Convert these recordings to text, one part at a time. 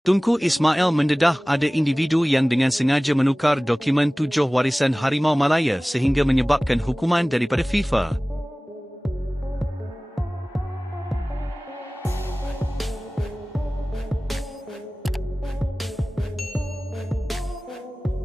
Tunku Ismail mendedah ada individu yang dengan sengaja menukar dokumen tujuh warisan Harimau Malaya sehingga menyebabkan hukuman daripada FIFA.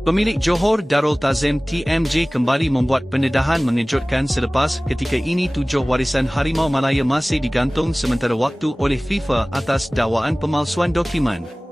Pemilik Johor Darul Tazim TMJ kembali membuat pendedahan mengejutkan selepas ketika ini tujuh warisan Harimau Malaya masih digantung sementara waktu oleh FIFA atas dakwaan pemalsuan dokumen.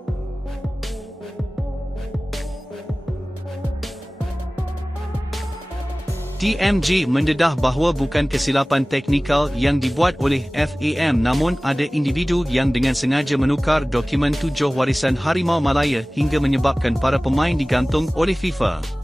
TMG mendedah bahawa bukan kesilapan teknikal yang dibuat oleh FAM namun ada individu yang dengan sengaja menukar dokumen tujuh warisan Harimau Malaya hingga menyebabkan para pemain digantung oleh FIFA.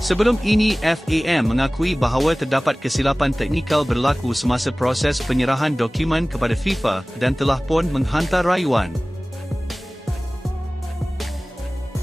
Sebelum ini FAM mengakui bahawa terdapat kesilapan teknikal berlaku semasa proses penyerahan dokumen kepada FIFA dan telah pun menghantar rayuan.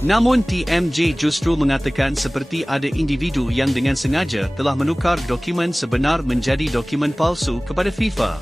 Namun TMJ justru mengatakan seperti ada individu yang dengan sengaja telah menukar dokumen sebenar menjadi dokumen palsu kepada FIFA.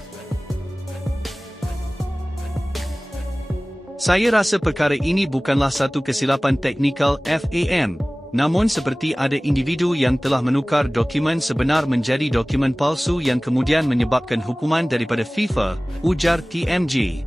Saya rasa perkara ini bukanlah satu kesilapan teknikal FAM, Namun seperti ada individu yang telah menukar dokumen sebenar menjadi dokumen palsu yang kemudian menyebabkan hukuman daripada FIFA, ujar TMG.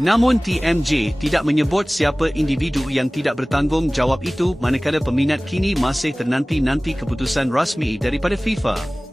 Namun TMJ tidak menyebut siapa individu yang tidak bertanggung jawab itu manakala peminat kini masih ternanti-nanti keputusan rasmi daripada FIFA.